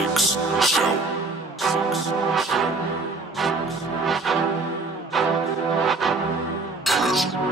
Six show. Six show. Six